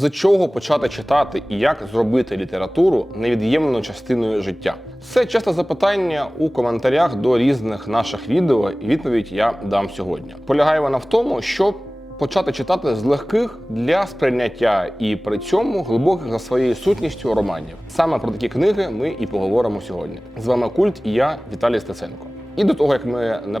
з чого почати читати і як зробити літературу невід'ємною частиною життя. Це часто запитання у коментарях до різних наших відео, і відповідь я дам сьогодні. Полягає вона в тому, що почати читати з легких для сприйняття і при цьому глибоких за своєю сутністю романів. Саме про такі книги ми і поговоримо сьогодні. З вами Культ і я, Віталій Стеценко. І до того як ми не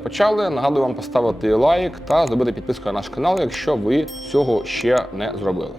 почали, нагадую вам поставити лайк та зробити підписку на наш канал, якщо ви цього ще не зробили.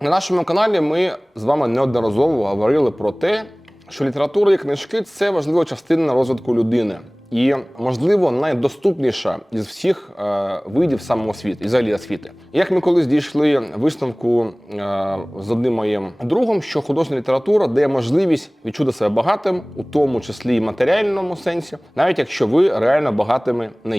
На нашому каналі ми з вами неодноразово говорили про те, що література і книжки це важлива частина розвитку людини. І, можливо, найдоступніша із всіх е, видів самоосвіти, і взагалі освіти. Як ми колись дійшли висновку е, з одним моїм другом, що художня література дає можливість відчути себе багатим, у тому числі і матеріальному сенсі, навіть якщо ви реально багатими не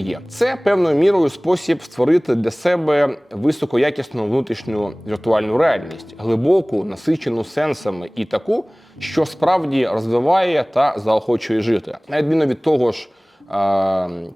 є. Це певною мірою спосіб створити для себе високоякісну внутрішню віртуальну реальність, глибоку, насичену сенсами і таку, що справді розвиває та заохочує жити, на відміну від того ж.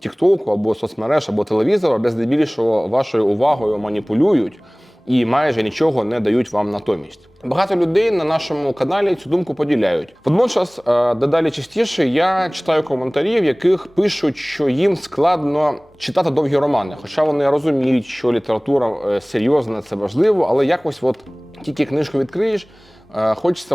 Тіктоку або соцмереж, або телевізора, де здебільшого вашою увагою маніпулюють і майже нічого не дають вам натомість. Багато людей на нашому каналі цю думку поділяють. Водночас, дедалі частіше я читаю коментарі, в яких пишуть, що їм складно читати довгі романи, хоча вони розуміють, що література е, серйозна, це важливо, але якось, от тільки книжку відкриєш, е, хочеться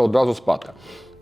одразу спати.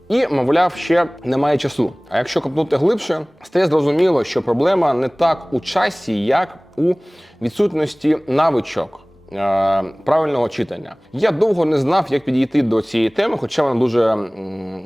І, мовляв, ще немає часу. А якщо копнути глибше, стає зрозуміло, що проблема не так у часі, як у відсутності навичок. е, Правильного читання. Я довго не знав, як підійти до цієї теми, хоча вона дуже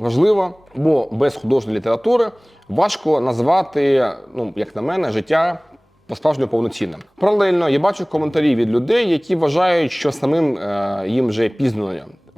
важлива, бо без художньої літератури важко назвати, ну як на мене, життя по-справжньому повноцінним. Паралельно я бачу коментарі від людей, які вважають, що самим е, їм вже пізно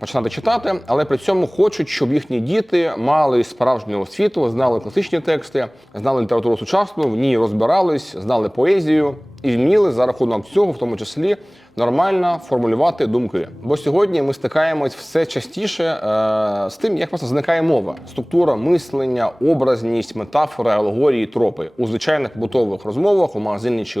починати читати, але при цьому хочуть, щоб їхні діти мали справжню освіту, знали класичні тексти, знали літературу сучасну, в ній розбирались, знали поезію і вміли за рахунок цього, в тому числі, нормально формулювати думки. Бо сьогодні ми стикаємось все частіше е, з тим, як просто зникає мова, структура мислення, образність, метафори, алегорії, тропи у звичайних побутових розмовах, у магазині чи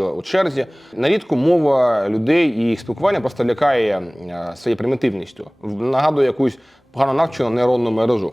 у черзі. Нарідко мова людей і їх спілкування просто лякає е, своєю примітивністю, нагадує якусь погано навчену нейронну мережу.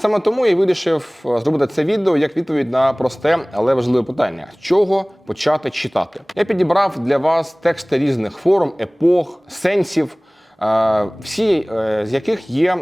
Саме тому я вирішив е, зробити це відео як відповідь на просте, але важливе питання: чого почати читати. Я підібрав для вас тексти різних форм, епох, сенсів, е, всі е, з яких є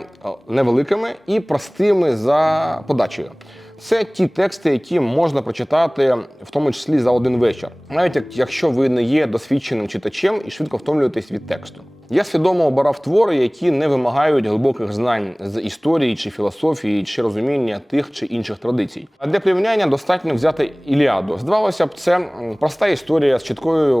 невеликими і простими за подачею. Це ті тексти, які можна прочитати, в тому числі за один вечір, навіть як- якщо ви не є досвідченим читачем і швидко втомлюєтесь від тексту. Я свідомо обирав твори, які не вимагають глибоких знань з історії чи філософії, чи розуміння тих чи інших традицій. А для порівняння достатньо взяти Іліаду. Здавалося б, це проста історія з чіткою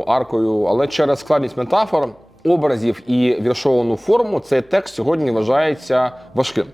аркою, але через складність метафор, образів і віршовану форму цей текст сьогодні вважається важким.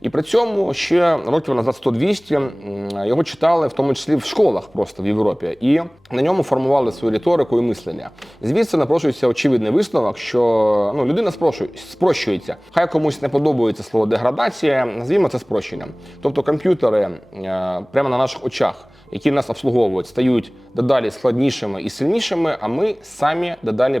І при цьому ще років назад 100-200 його читали в тому числі в школах просто в Європі, і на ньому формували свою риторику і мислення. Звідси напрошується очевидний висновок, що ну, людина спрощує- спрощується. Хай комусь не подобається слово деградація, назвімо це спрощенням. Тобто комп'ютери е, прямо на наших очах, які нас обслуговують, стають дедалі складнішими і сильнішими, а ми самі дедалі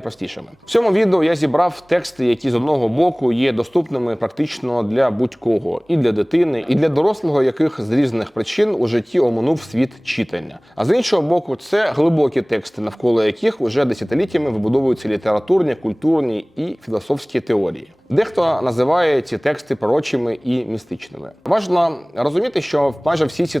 простішими. В цьому відео я зібрав тексти, які з одного боку є доступними практично для будь-кого, і для дитини, і для дорослого, яких з різних причин у житті оминув світ читання. А з іншого боку, це глибокі тексти, навколо яких уже десятиліттями вибудовуються літературні, культурні і філософські теорії. Дехто називає ці тексти пророчими і містичними. Важливо розуміти, що майже всі ці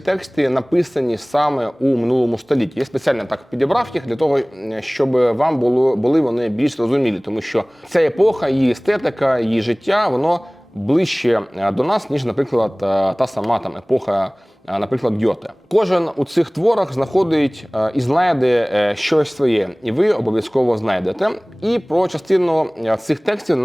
тексти написані саме у минулому столітті. Я спеціально так підібрав їх для того, щоб вам було були вони більш зрозумілі, тому що ця епоха, її естетика, її життя, воно ближче е, до нас, ніж, наприклад, е, та сама там епоха. е, Наприклад, Гьоте. Кожен у цих творах знаходить і знайде щось своє, і ви обов'язково знайдете. І про частину цих текстів на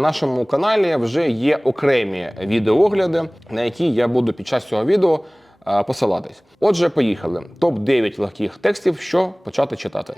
нашому каналі вже є окремі відеоогляди, на які я буду під час цього відео посилатись. Отже, поїхали. Топ 9 легких текстів, що почати читати.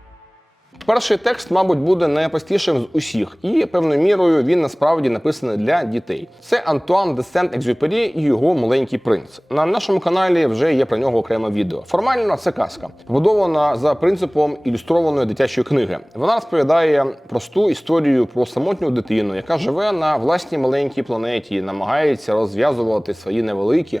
Перший текст, мабуть, буде найпростішим з усіх, і певною мірою він насправді написаний для дітей. Це Антуан де Сент-Екзюпері і його маленький принц. На нашому каналі вже є про нього окреме відео. Формально це казка, побудована за принципом ілюстрованої дитячої книги. Вона розповідає просту історію про самотню дитину, яка живе на власній маленькій планеті, намагається розв'язувати свої невеликі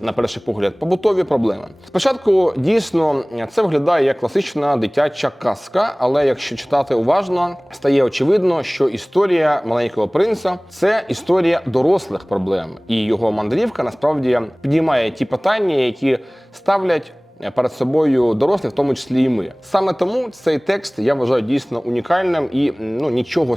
на перший погляд, побутові проблеми. Спочатку дійсно це виглядає як класична дитяча казка, але якщо читати уважно, стає очевидно, що історія маленького принца це історія дорослих проблем, і його мандрівка насправді підіймає ті питання, які ставлять. Перед собою дорослі, в тому числі і ми. Саме тому цей текст я вважаю дійсно унікальним і ну нічого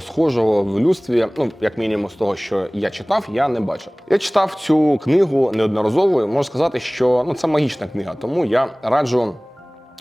схожого в людстві, ну як мінімум з того, що я читав, я не бачив. Я читав цю книгу неодноразово. Можу сказати, що ну це магічна книга, тому я раджу.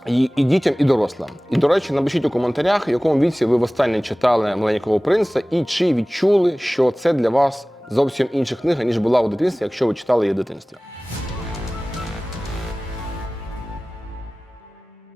І, і дітям, і дорослим. І до речі, напишіть у коментарях, в якому віці ви востаннє читали маленького принца, і чи відчули, що це для вас зовсім інша книга, ніж була у дитинстві, якщо ви читали її в дитинстві.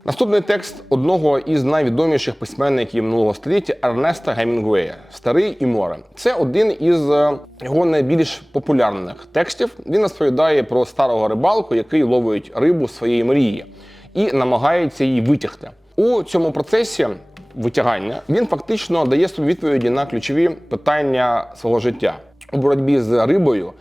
Наступний текст одного із найвідоміших письменників минулого століття Ернеста Гемінгуея Старий і море. Це один із е, його найбільш популярних текстів. Він розповідає про старого рибалку, який ловить рибу своєї мрії і намагається її витягти. У цьому процесі витягання він фактично дає собі відповіді на ключові питання свого життя. У боротьбі з рибою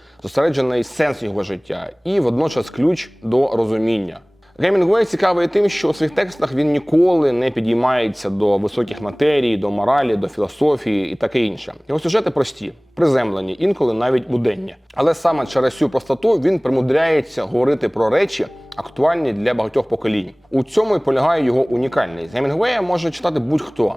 зосереджений сенс його життя і водночас ключ до розуміння. Гемінгуей цікавий тим, що у своїх текстах він ніколи не підіймається до високих матерій, до моралі, до філософії і таке інше. Його сюжети прості, приземлені, інколи навіть буденні. Але саме через цю простоту він примудряється говорити про речі, актуальні для багатьох поколінь. У цьому і полягає його унікальність. Гемінгуея може читати будь-хто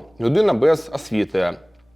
людина без освіти.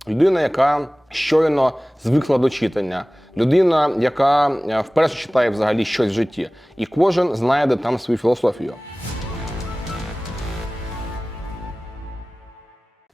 Людина, яка щойно звикла до читання, людина, яка е, вперше читає взагалі щось в житті, і кожен знайде там свою філософію.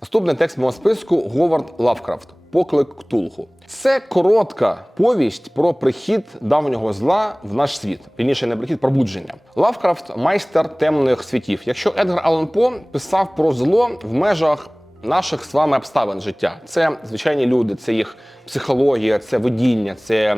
Наступний текст мого списку Говард Лавкрафт Поклик Ктулху. Це коротка повість про прихід давнього зла в наш світ. Вірніше, не прихід, пробудження. Лавкрафт майстер темних світів. Якщо Едгар Аллен По писав про зло в межах наших з вами обставин життя. Це звичайні люди, це їх психологія, це видіння, це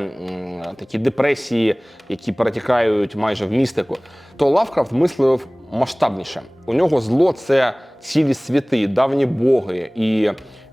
такі депресії, які перетікають майже в містику. То Лавкрафт мислив масштабніше. У нього зло це цілі світи, давні боги і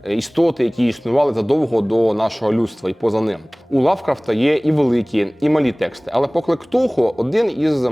істоти, які існували задовго до нашого людства і поза ним. У Лавкрафта є і великі, і малі тексти. Але поклик Ктулху один із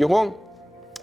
його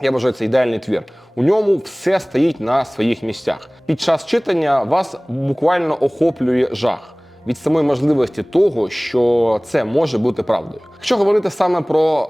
я вважаю, це ідеальний твір. У ньому все стоїть на своїх місцях. Під час читання вас буквально охоплює жах від самої можливості того, що це може бути правдою. Якщо говорити саме про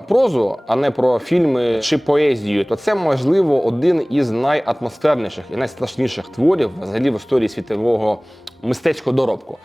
е, прозу, а не про фільми чи поезію, то це можливо один із найатмосферніших і найстрашніших творів взагалі в історії світового мистецького доробку.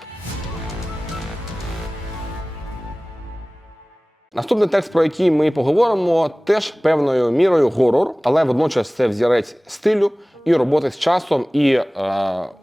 Наступний текст, про який ми поговоримо, теж певною мірою горор, але водночас це взірець стилю і роботи з часом і е,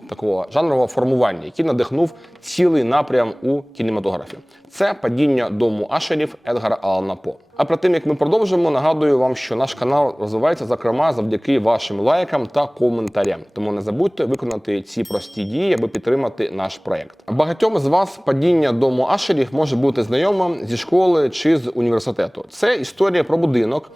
такого жанрового формування, який надихнув цілий напрям у кінематографі. Це падіння дому Ашерів Едгара Алана По. А перед тим як ми продовжимо, нагадую вам, що наш канал розвивається зокрема завдяки вашим лайкам та коментарям. Тому не забудьте виконати ці прості дії, аби підтримати наш проект. Багатьом з вас падіння дому Ашерів може бути знайомим зі школи чи з університету. Це історія про будинок,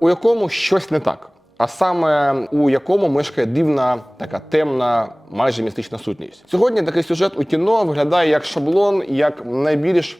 у якому щось не так. А саме у якому мешкає дивна, така темна, майже містична сутність. Сьогодні такий сюжет у кіно виглядає як шаблон, як найбільш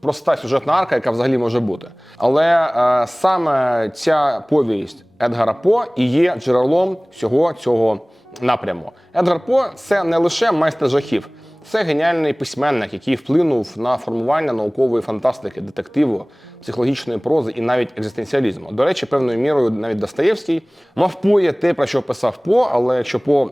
проста сюжетна арка, яка взагалі може бути. Але е, саме ця повість Едгара По і є джерелом всього цього напряму. Едгар По це не лише майстер жахів. Це геніальний письменник, який вплинув на формування наукової фантастики, детективу, психологічної прози і навіть екзистенціалізму. До речі, певною мірою навіть Достоєвський мавпує те, про що писав По, але якщо По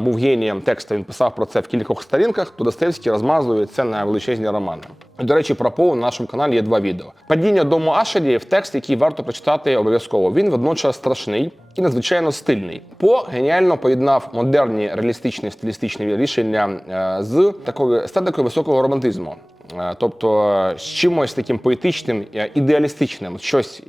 був генієм тексту, він писав про це в кількох сторінках, то Достоєвський розмазує це на величезні романи. До речі, про По у нашому каналі є два відео. Падіння дому Ашері в текст, який варто прочитати обов'язково. Він водночас страшний і надзвичайно стильний. По геніально поєднав модерні реалістичні стилістичні рішення е, з такою естетикою високого романтизму. Е, Тобто е, з чимось таким поетичним, е, ідеалістичним, щось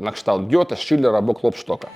на кшталт Гьоте, Шиллера або Клопштока.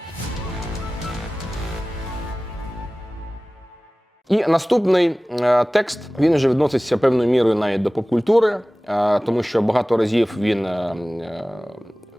І наступний е, текст він вже відноситься певною мірою навіть до попкультури, е, тому що багато разів він е, е,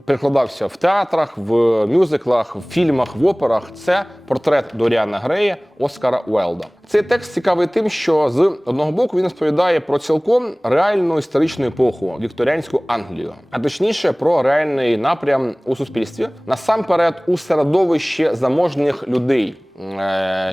перекладався в театрах, в мюзиклах, в фільмах, в операх. Це портрет Доріана Грея Оскара Уелда. Цей текст цікавий тим, що з одного боку він розповідає про цілком реальну історичну епоху вікторіанську Англію, а точніше про реальний напрям у суспільстві, насамперед у середовищі заможних людей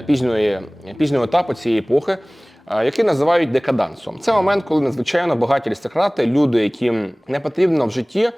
пізньої пізнього етапу цієї епохи. е, Який називають декадансом. Це момент, коли надзвичайно багаті аристократи, люди, яким не потрібно в житті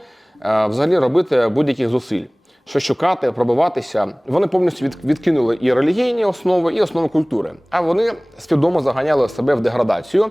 е, взагалі робити будь-яких зусиль, що шукати, пробиватися. Вони повністю відкинули і релігійні основи, і основи культури. А вони свідомо заганяли себе в деградацію,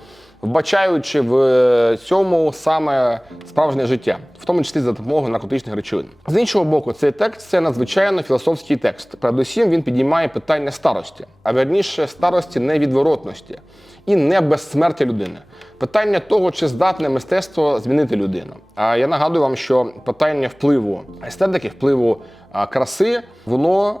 вбачаючи в цьому саме справжнє життя, в тому числі за допомогою наркотичних речовин. З іншого боку, цей текст це надзвичайно філософський текст. Передусім він підіймає питання старості, а верніше старості невідворотності і не безсмертя людини. Питання того, чи здатне мистецтво змінити людину. А я нагадую вам, що питання впливу естетики, впливу краси, воно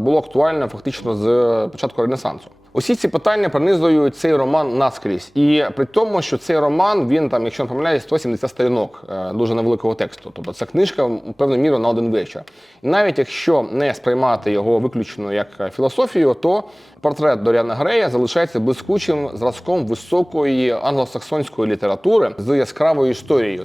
було актуальне фактично з початку Ренесансу. Усі ці питання пронизують цей роман наскрізь. І при тому, що цей роман, він там, якщо не помиляюсь, 170 сторінок е, дуже невеликого тексту. Тобто це книжка певну міру на один вечір. І навіть якщо не сприймати його виключно як філософію, то портрет Доріана Грея залишається блискучим зразком високої англосаксонської літератури з яскравою історією,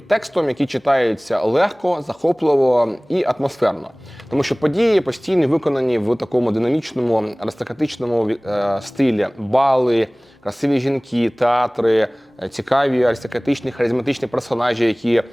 текстом, який читається легко, захопливо і атмосферно. Тому що події постійно виконані в такому динамічному аристократичному е, стилі, бали, красиві жінки, театри, е, цікаві аристократичні, харизматичні персонажі, які е,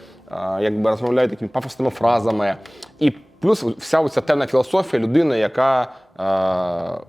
якби розмовляють такими пафосними фразами. І плюс вся оця темна філософія людини, яка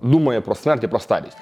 думає про смерть і про старість.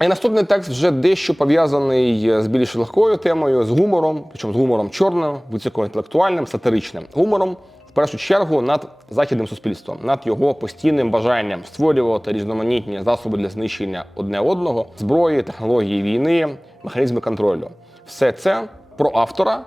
І наступний текст вже дещо пов'язаний з більш легкою темою, з гумором, причому з гумором чорним, високоінтелектуальним, сатиричним гумором, в першу чергу над західним суспільством, над його постійним бажанням створювати різноманітні засоби для знищення одне одного, зброї, технології війни, механізми контролю. Все це про автора,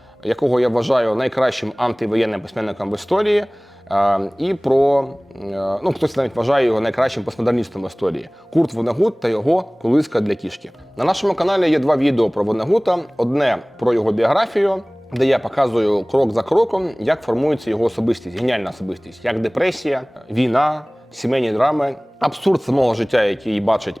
якого я вважаю найкращим антивоєнним письменником в історії. е, І про е, ну хтось навіть вважає його найкращим постмодерністом історії Курт Вонегут та його колиска для кішки. На нашому каналі є два відео про Вонегута. Одне про його біографію, де я показую крок за кроком, як формується його особистість, геніальна особистість, як депресія, війна, сімейні драми, абсурд самого життя, який бачить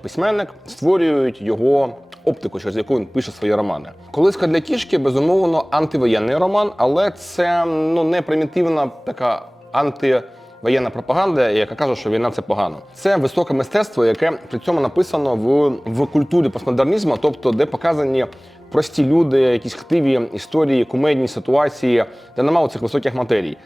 письменник, створюють його оптику, через яку він пише свої романи. Колиска для кішки безумовно антивоєнний роман, але це ну не примітивна така антивоєнна пропаганда, яка каже, що війна це погано. Це високе мистецтво, яке при цьому написано в, в культурі постмодернізму, тобто де показані прості люди, якісь хтиві історії, кумедні ситуації, де немає цих високих матерій,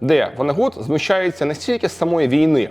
де Вонегут зміщається не стільки з самої війни.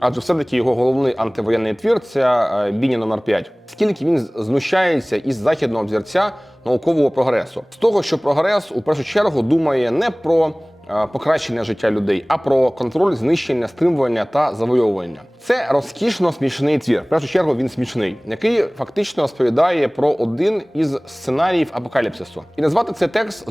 Адже все-таки його головний антивоєнний твір це е, Біні номер 5 Скільки він знущається із західного взірця наукового прогресу, з того, що прогрес у першу чергу думає не про е, покращення життя людей, а про контроль, знищення, стримування та завойовування. Це розкішно смішний твір. В першу чергу він смішний, який фактично розповідає про один із сценаріїв апокаліпсису. І назвати цей текст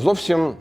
зовсім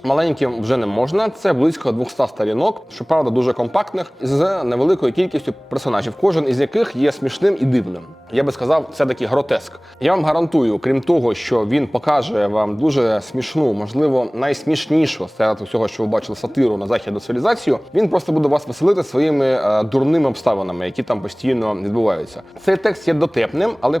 Маленьким вже не можна. Це близько 200 сторінок, щоправда, дуже компактних, з невеликою кількістю персонажів, кожен із яких є смішним і дивним. Я би сказав, це такий гротеск. Я вам гарантую, крім того, що він покаже вам дуже смішну, можливо, найсмішнішу серед усього, що ви бачили сатиру на західну цивілізацію. Він просто буде вас веселити своїми е, дурними обставинами, які там постійно відбуваються. Цей текст є дотепним, але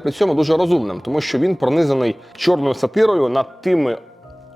при цьому дуже розумним, тому що він пронизаний чорною сатирою над тими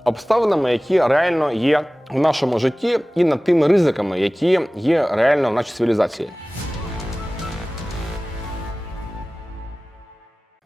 обставинами, які реально є в нашому житті, і над тими ризиками, які є реально в нашій цивілізації.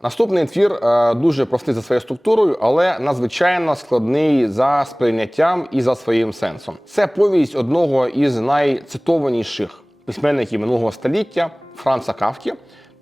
Наступний твір е, дуже простий за своєю структурою, але надзвичайно складний за сприйняттям і за своїм сенсом. Це повість одного із найцитованіших письменників минулого століття Франца Кавкі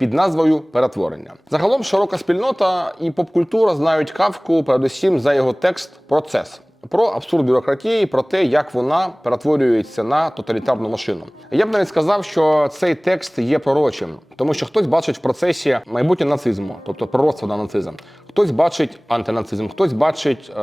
під назвою Перетворення. Загалом широка спільнота і попкультура знають кавку передусім за його текст Процес. Про абсурд бюрократії, про те, як вона перетворюється на тоталітарну машину. Я б навіть сказав, що цей текст є пророчим, тому що хтось бачить в процесі майбутнє нацизму, тобто пророцтво на нацизм. Хтось бачить антинацизм, хтось бачить е,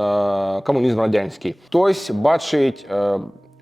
комунізм радянський, хтось бачить. Е,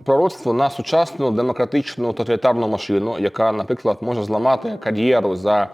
пророцтво на сучасну демократичну тоталітарну машину, яка, наприклад, може зламати кар'єру за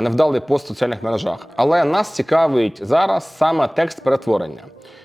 невдалий пост в соціальних мережах. Але нас цікавить зараз саме текст перетворення,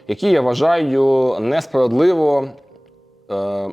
який я вважаю несправедливо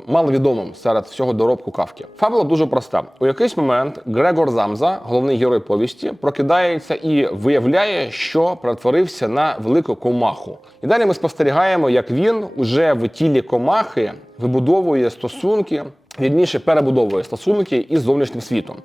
маловідомим серед всього доробку кавки. Фабула дуже проста. У якийсь момент Грегор Замза, головний герой повісті, прокидається і виявляє, що перетворився на велику комаху. І далі ми спостерігаємо, як він уже в тілі комахи вибудовує стосунки, вірніше перебудовує стосунки із зовнішнім світом.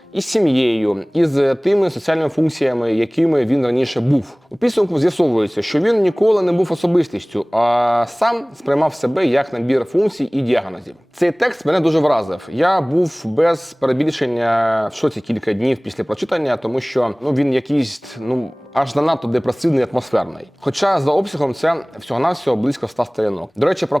Із сім'єю, із тими соціальними функціями, якими він раніше був. У підсумку з'ясовується, що він ніколи не був особистістю, а сам сприймав себе як набір функцій і діагнозів. Цей текст мене дуже вразив. Я був без перебільшення в шоці кілька днів після прочитання, тому що ну він якийсь ну аж занадто депресивний атмосферний. Хоча за обсягом це всього-навсього близько 100 сторінок. До речі, про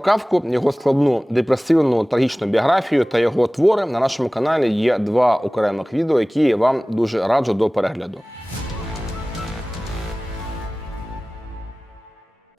кавку, його складну депресивну трагічну біографію та його твори на нашому каналі є два окремих відео, які я вам дуже раджу до перегляду.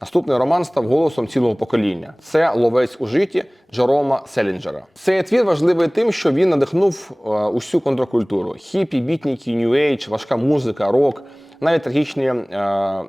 Наступний роман став голосом цілого покоління. Це ловець у житті Джерома Селінджера. Цей твір важливий тим, що він надихнув е, усю контркультуру: хіпі, бітніки, нью-ейдж, важка музика, рок, навіть трагічні е,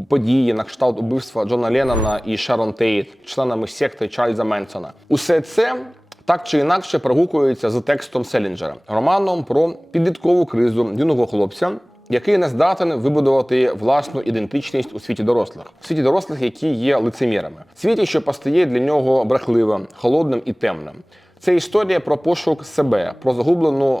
події на кшталт убивства Джона Леннона і Шарон Тейт, членами секти Чарльза Менсона. Усе це так чи інакше прогукується з текстом Селінджера, романом про підліткову кризу юного хлопця, який не здатен вибудувати власну ідентичність у світі дорослих, у світі дорослих, які є лицемірами, в світі, що постає для нього брехливим, холодним і темним. Це історія про пошук себе, про загублену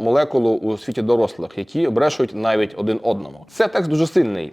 молекулу у світі дорослих, які брешуть навіть один одному. Це текст дуже сильний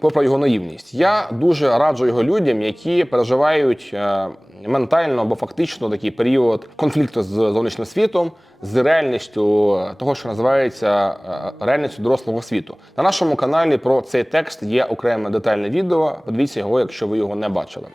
попри його наївність. Я дуже раджу його людям, які переживають е, ментально або фактично такий період конфлікту з зовнішнім світом, з реальністю того, що називається е, реальністю дорослого світу. На нашому каналі про цей текст є окреме детальне відео. Подивіться його, якщо ви його не бачили.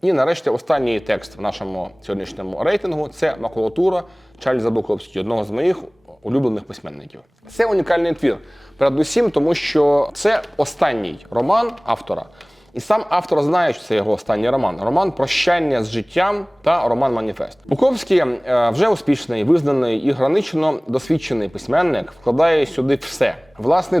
І нарешті останній текст в нашому сьогоднішньому рейтингу це макулатура Чарльза Буковського, одного з моїх улюблених письменників. Це унікальний твір. Передусім, тому що це останній роман автора. І сам автор знає, що це його останній роман. Роман Прощання з життям та роман Маніфест. Буковський е, вже успішний, визнаний і гранично досвідчений письменник вкладає сюди все: власний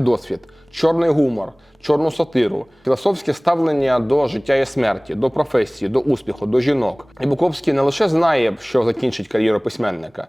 досвід, чорний гумор, чорну сатиру, філософське ставлення до життя і смерті, до професії, до успіху, до жінок. І Буковський не лише знає, що закінчить кар'єру письменника.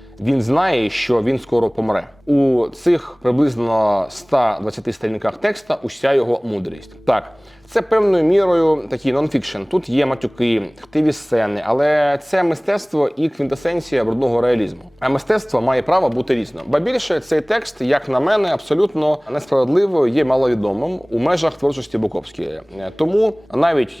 Він знає, що він скоро помре. У цих приблизно 120 сторінках текста уся його мудрість. Так, це певною мірою такий нонфікшн. Тут є матюки, хтиві сцени, але це мистецтво і квінтесенція брудного реалізму. А мистецтво має право бути різним. Ба більше цей текст, як на мене, абсолютно несправедливо є маловідомим у межах творчості Буковської. Е, Тому, навіть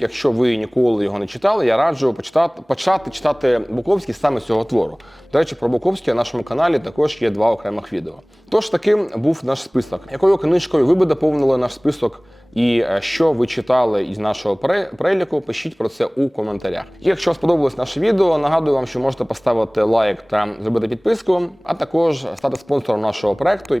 якщо ви ніколи його не читали, я раджу почитати почати читати Буковський саме з цього твору. До речі, про Буковський на нашому каналі також є два окремих відео. Тож таким був наш список. Якою книжкою ви би доповнили наш список? І е, що ви читали із нашого переліку, пишіть про це у коментарях. Якщо сподобалось наше відео, нагадую вам, що можете поставити лайк та зробити підписку, а також стати спонсором нашого проекту і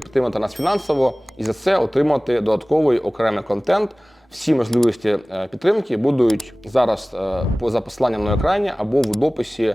підтримати нас фінансово, і за це отримати додатковий окремий контент. Всі можливості е, підтримки будуть зараз е, за посиланням на екрані або в дописі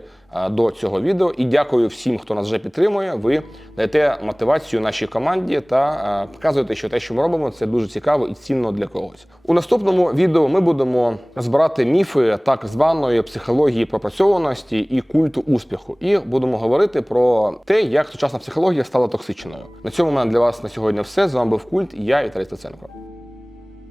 до цього відео. І дякую всім, хто нас вже підтримує. Ви даєте мотивацію нашій команді та е, показуєте, що те, що ми робимо, це дуже цікаво і цінно для когось. У наступному відео ми будемо розбирати міфи так званої психології пропрацьованості і культу успіху. І будемо говорити про те, як сучасна психологія стала токсичною. На цьому в мене для вас на сьогодні все. З вами був культ. Я Віталій Стеценко.